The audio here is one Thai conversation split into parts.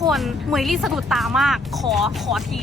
คนเหมยลี่สะดุดตามาก ขอขอที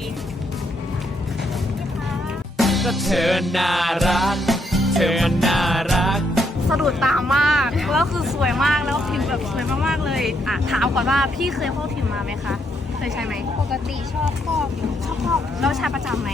ก็เธอน่ารัก เธอมันน่ารัก สะดุดตามากแล้วคือสวยมากแล้วพิมพ์แบบสวยมากๆเลยอะถามก่อนว่าพี่เคยพอกพิมพ์มาไหมคะเคยใช่ไหมปกติชอบพอกอยู่ชอบพอกแล้วใช้ประจำไหม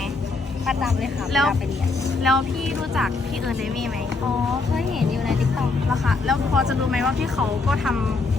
ประจำเลยค่ะเวแล้วลาไปเรียนแล้วพี่รู้จักพี่เอิร์นเดมี่ไหมอ๋อเคยเห็นอยู่ในติ๊กต็อก แล้วค่ะแล้วพอจะรู้ไหมว่าพี่เขาก็ทำค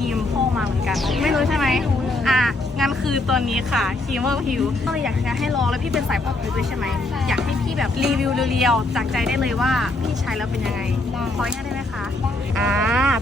รีมพอกมาเหมือนกัน ไม่รู้ใช่ไหมไม่รู้เลยอะงั้นคือตัวนี้ค่ะครีมเมอร์ผิวก็เลยอยากจะให้ลองแล้วพี่เป็นสายพอกผิวด้วยใช่ไหมอยากให้พี่แบบรีวิวเรียวๆจากใจได้เลยว่าพี่ใช้แล้วเป็นยังไงขออนุญาตได้ไหมคะอ่า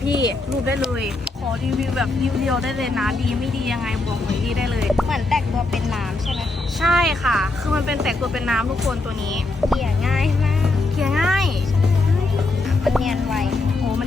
พี่รูปได้เลย ขอรีวิวแบบรีวิวได้เลยนะดีไม่ดียังไงบอกเหมือนดีได้เลยเหมือนแตกตัวเป็นน้ำใช่ไหมคะใช่ค่ะ คือมันเป็นแตกตัวเป็นน้ำทุกคนตัวนี้เกลี่ยง่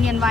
โหมันเนียนไว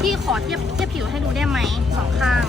พี่ขอเทียบเทียบผิวให้ดูได้ไหมสองข้าง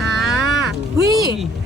อ่าวิ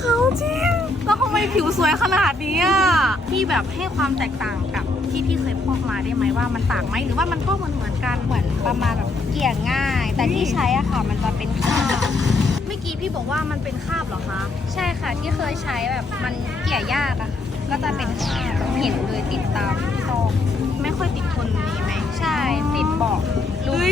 เขาจริงแล้วทำไมผิวสวยขนาดนี้อะพี่แบบให้ความแตกต่างกับที่พี่เคยพอกมาได้ไหมว่ามันต่างไหมหรือว่ามันก็เหมือนเหมือนๆกันเหมือนประมาณแบบเกลี่ยง่าย แต่ที่ใช้อะค่ะมันจะเป็นคราบเมื่อกี้พี่บอกว่ามันเป็นคราบเหรอคะ ใช่ค่ะที่เคยใช้แบบมันเกลี่ยยากอะค่ะก็จะเป็นคราบเห็นเลยติดตาม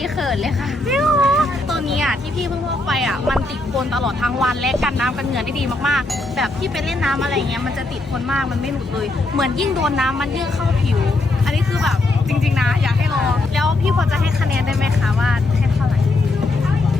เฮ้ยพี่เขินเลยค่ะจริงเหรอตัวนี้อะที่พี่เพิ่งพกไปอะมันติดทนตลอดทั้งวันและกันน้ำกันเหงื่อได้ดีมากๆ แบบที่ไปเล่นน้ำอะไรเงี้ยมันจะติดทนมากมันไม่หลุดเลย เหมือนยิ่งโดนน้ำมันยิ่งเข้าผิว อันนี้คือแบบจริง ๆนะอยากให้ลองแล้วพี่พอจะให้คะแนนได้ไหมคะว่าให้เท่าไหร่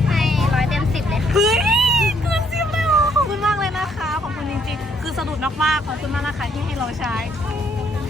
ให้ร้อยเต็มสิบเลยค่ะเฮ้ยเกินสิบเลยเหรอขอบคุณมากเลยนะคะขอบคุณจริงๆ คือสะดุดมากๆขอบคุณมากนะคะที่ให้เราใช้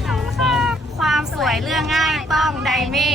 ขอบคุณค่ะความสวยเรื่องง่ายต้องไดเม่